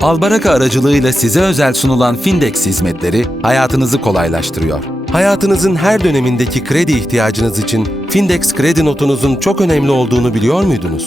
Albaraka aracılığıyla size özel sunulan Findex hizmetleri hayatınızı kolaylaştırıyor. Hayatınızın her dönemindeki kredi ihtiyacınız için Findex kredi notunuzun çok önemli olduğunu biliyor muydunuz?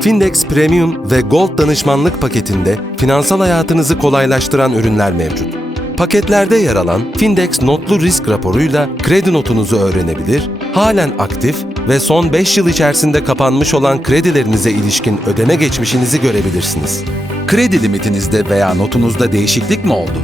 Findex Premium ve Gold danışmanlık paketinde finansal hayatınızı kolaylaştıran ürünler mevcut. Paketlerde yer alan Findex notlu risk raporuyla kredi notunuzu öğrenebilir, halen aktif ve son 5 yıl içerisinde kapanmış olan kredilerinize ilişkin ödeme geçmişinizi görebilirsiniz. Kredi limitinizde veya notunuzda değişiklik mi oldu?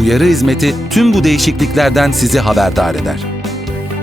Uyarı hizmeti tüm bu değişikliklerden sizi haberdar eder.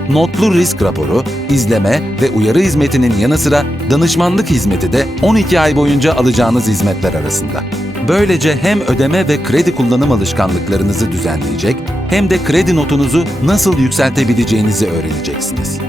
Notlu risk raporu, izleme ve uyarı hizmetinin yanı sıra danışmanlık hizmeti de 12 ay boyunca alacağınız hizmetler arasında. Böylece hem ödeme ve kredi kullanım alışkanlıklarınızı düzenleyecek hem de kredi notunuzu nasıl yükseltebileceğinizi öğreneceksiniz.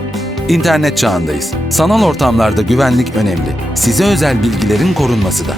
İnternet çağındayız. Sanal ortamlarda güvenlik önemli. Size özel bilgilerin korunması da.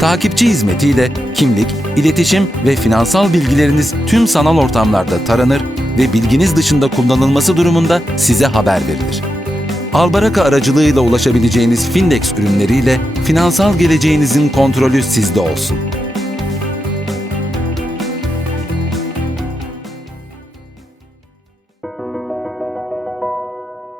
Takipçi hizmetiyle kimlik, iletişim ve finansal bilgileriniz tüm sanal ortamlarda taranır ve bilginiz dışında kullanılması durumunda size haber verilir. Albaraka aracılığıyla ulaşabileceğiniz Findex ürünleriyle finansal geleceğinizin kontrolü sizde olsun.